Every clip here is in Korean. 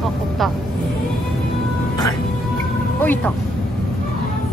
어, 없다. 어, 있다.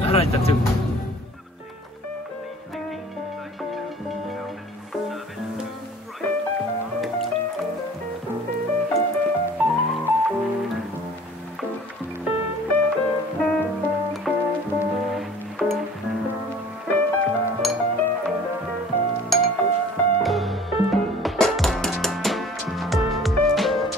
하나 있다, 지금.